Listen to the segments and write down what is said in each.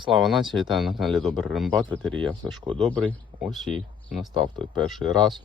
Слава нації, вітаю на каналі Добрий Рембат, ветерія Сашко Добрий. Ось і настав той перший раз,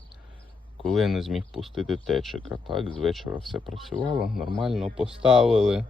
коли я не зміг пустити течика. Так, з вечора все працювало, нормально поставили.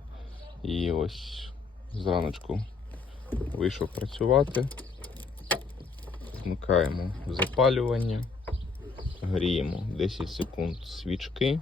І ось зраночку вийшов працювати. Вмикаємо запалювання, гріємо 10 секунд свічки.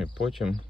І потім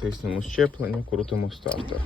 тиснемо щеплення, крутимо стартер.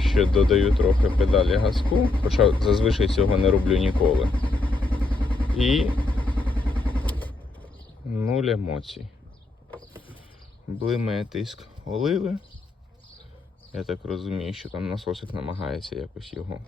Ще додаю трохи педалі газку, хоча зазвичай цього не роблю ніколи. І нуль емоцій. Блимає тиск оливи. Я так розумію, що там насосик намагається якось його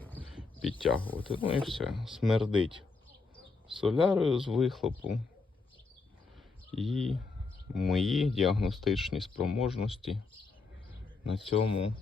підтягувати. Ну і все, смердить солярою з вихлопу. І мої діагностичні спроможності на цьому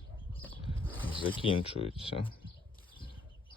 закінчуються.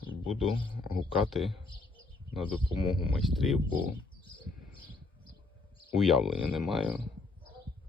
Буду гукати на допомогу майстрів, бо уявлення не маю.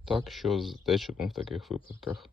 Так що з течиком в таких випадках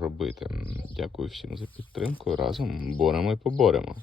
робити. Дякую всім за підтримку. Разом боремо і поборемо.